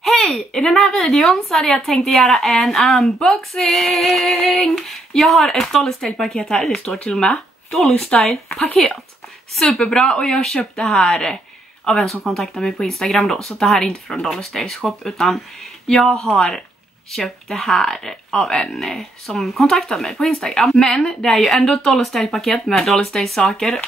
Hej! I den här videon så hade jag tänkt göra en unboxing! Jag har ett Dolly Style paket här, det står till och med Dolly Style paket. Superbra och jag köpte det här av en som kontaktade mig på Instagram då så det här är inte från Dolly Styles shop utan jag har köpt det här av en eh, som kontaktade mig på Instagram. Men det är ju ändå ett Dollar Style paket med Dollar Style saker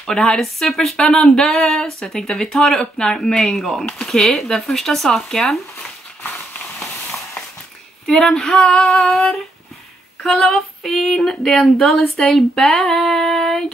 och det här är superspännande så jag tänkte att vi tar och öppnar med en gång. Okej, okay, den första saken det är den här! Kolla vad fin! Det är en Dollar Style bag!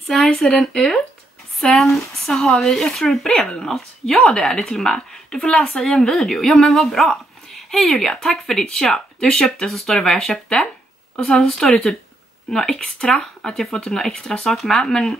Så här ser den ut. Sen så har vi, jag tror det är brev eller något. Ja det är det till och med. Du får läsa i en video. Ja men vad bra. Hej Julia, tack för ditt köp. Du köpte så står det vad jag köpte. Och sen så står det typ något extra. Att jag får typ något extra sak med. Men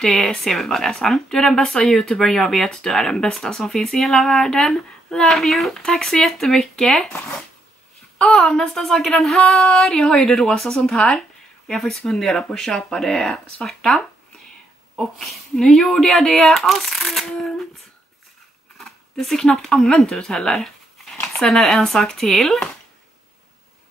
det ser vi vad det är sen. Du är den bästa youtubern jag vet. Du är den bästa som finns i hela världen. Love you. Tack så jättemycket. Ah, nästa sak är den här. Jag har ju det rosa sånt här. Jag har faktiskt funderat på att köpa det svarta. Och nu gjorde jag det. Asfint. Det ser knappt använt ut heller. Sen är det en sak till.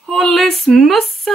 Hollys mössa!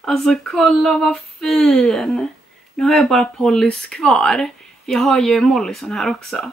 Alltså kolla vad fin! Nu har jag bara Pollys kvar. Jag har ju Mollison här också.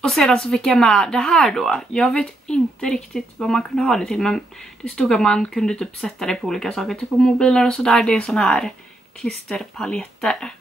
Och sedan så fick jag med det här då. Jag vet inte riktigt vad man kunde ha det till men det stod att man kunde typ sätta det på olika saker, typ på mobiler och sådär. Det är sådana här klisterpaljetter.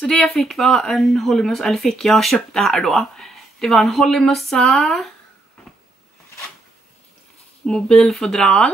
Så det jag fick var en hollymössa, eller fick, jag köpte här då. Det var en hollymössa. Mobilfodral.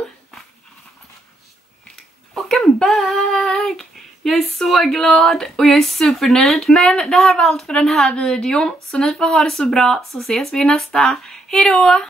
Och en bag! Jag är så glad och jag är supernöjd. Men det här var allt för den här videon. Så ni får ha det så bra så ses vi i nästa. Hejdå!